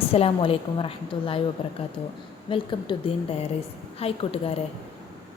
അസ്സലാമു അലൈക്കും വറഹമത്തല്ലാഹി വബർക്കാത്തു welcome to Deen diaries. Hi കൂട്ടുകാരെ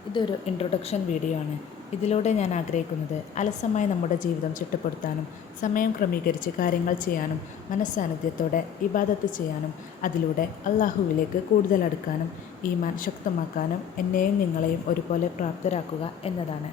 ഇതൊരു ഇൻട്രൊഡക്ഷൻ വീഡിയോ ആണ്. ഇതിലൂടെ ഞാൻ ആഗ്രഹിക്കുന്നത് അലസമായി നമ്മുടെ ജീവിതം ചിട്ടപ്പെടുത്താനും സമയം ക്രമീകരിച്ച് കാര്യങ്ങൾ ചെയ്യാനും മനസ്സാന്നിധ്യത്തോടെ ഇബാദത്ത് ചെയ്യാനും അതിലൂടെ അള്ളാഹുവിലേക്ക് കൂടുതൽ അടുക്കാനും ഈമാൻ ശക്തമാക്കാനും എന്നെയും നിങ്ങളെയും ഒരുപോലെ പ്രാപ്തരാക്കുക എന്നതാണ്.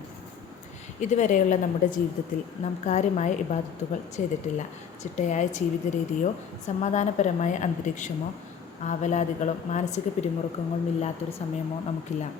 ഇതുവരെയുള്ള നമ്മുടെ ജീവിതത്തിൽ നാം കാര്യമായ ഇബാദത്തുകൾ ചെയ്തിട്ടില്ല. ചിട്ടയായ ജീവിത രീതിയോ സമാധാനപരമായ അന്തരീക്ഷമോ ആവലാതികളോ മാനസിക പിരിമുറുക്കങ്ങളും ഇല്ലാത്തൊരു സമയമോ നമുക്കില്ല.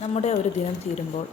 നമ്മുടെ ഒരു ദിനം തീരുമ്പോൾ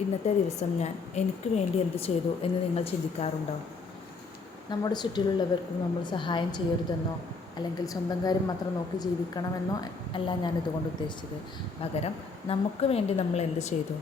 ഇന്നത്തെ ദിവസം ഞാൻ എനിക്ക് വേണ്ടി എന്ത് ചെയ്തു എന്ന് നിങ്ങൾ ചിന്തിക്കാറുണ്ടോ? നമ്മുടെ ചുറ്റിലുള്ളവർക്കും നമ്മൾ സഹായം ചെയ്യരുതെന്നോ അല്ലെങ്കിൽ സ്വന്തം കാര്യം മാത്രം നോക്കി ജീവിക്കണമെന്നോ അല്ല ഞാനിതുകൊണ്ട് ഉദ്ദേശിച്ചത്. പകരം നമുക്ക് വേണ്ടി നമ്മൾ എന്ത് ചെയ്തു?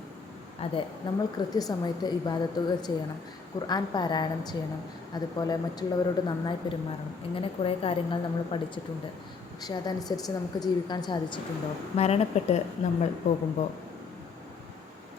അതെ നമ്മൾ കൃത്യസമയത്ത് ഇബാദത്തുകൾ ചെയ്യണം ഖുർആൻ പാരായണം ചെയ്യണം അതുപോലെ മറ്റുള്ളവരോട് നന്നായി പെരുമാറണം. ഇങ്ങനെ കുറേ കാര്യങ്ങൾ നമ്മൾ പഠിച്ചിട്ടുണ്ട്. പക്ഷെ അതനുസരിച്ച് നമുക്ക് ജീവിക്കാൻ സാധിച്ചിട്ടുണ്ടോ? മരണപ്പെട്ട് നമ്മൾ പോകുമ്പോൾ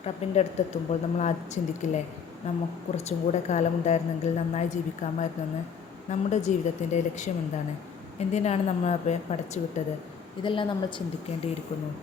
റബ്ബിന്റെ അടുത്തെത്തുമ്പോൾ നമ്മൾ ആദ്യം ചിന്തിക്കില്ലേ നമുക്ക് കുറച്ചും കൂടെ കാലമുണ്ടായിരുന്നെങ്കിൽ നന്നായി ജീവിക്കാമായിരുന്നെന്ന്? നമ്മുടെ ജീവിതത്തിന്റെ ലക്ഷ്യം എന്താണ്? എന്തിനാണ് നമ്മൾ അവയെ പടച്ചു വിട്ടത്? ഇതെല്ലാം നമ്മൾ ചിന്തിക്കേണ്ടിയിരിക്കുന്നു.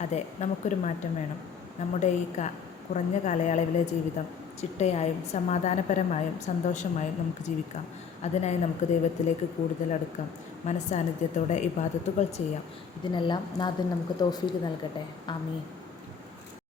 അതെ നമുക്കൊരു മാറ്റം വേണം. നമ്മുടെ ഈ കാ കുറഞ്ഞ കാലയളവിലെ ജീവിതം ചിട്ടയായും സമാധാനപരമായും സന്തോഷമായും നമുക്ക് ജീവിക്കാം. അതിനായി നമുക്ക് ദൈവത്തിലേക്ക് കൂടുതൽ അടുക്കാം. മനസ്സാന്നിധ്യത്തോടെ ഇബാദത്തുകൾ ചെയ്യാം. ഇതിനെല്ലാം നാഥൻ നമുക്ക് തോഫീക്ക് നൽകട്ടെ. ആമീൻ.